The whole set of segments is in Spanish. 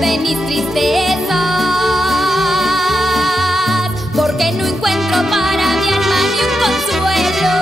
mis tristezas, porque no encuentro para mi alma ni un consuelo.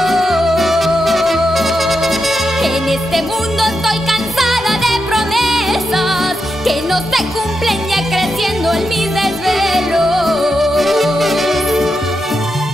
En este mundo estoy cansada de promesas que no se cumplen ya creciendo en mis desvelos.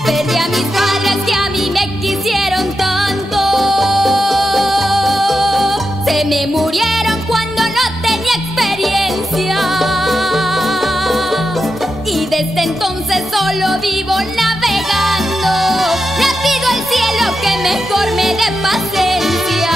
Perdí a mis padres que a mí me quisieron tanto. Se me murieron cuando no desde entonces solo vivo navegando. Le pido al cielo que mejor me dé paciencia.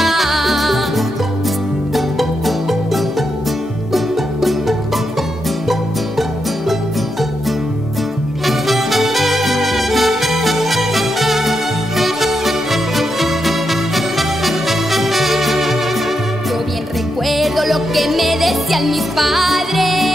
Yo bien recuerdo lo que me decían mis padres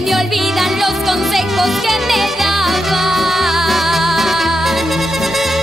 me olvidan los consejos que me daban.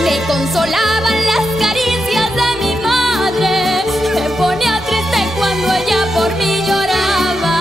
Me consolaban las caricias de mi madre, me ponía triste cuando ella por mí lloraba.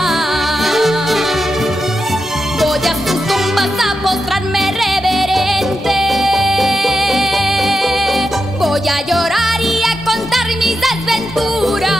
Voy a sus tumbas a postrarme reverente, voy a llorar y a contar mis desventuras.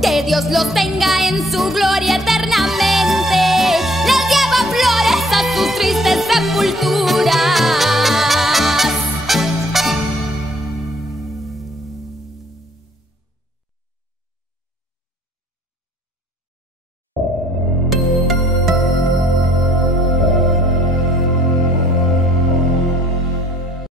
Que Dios los tenga en su gloria.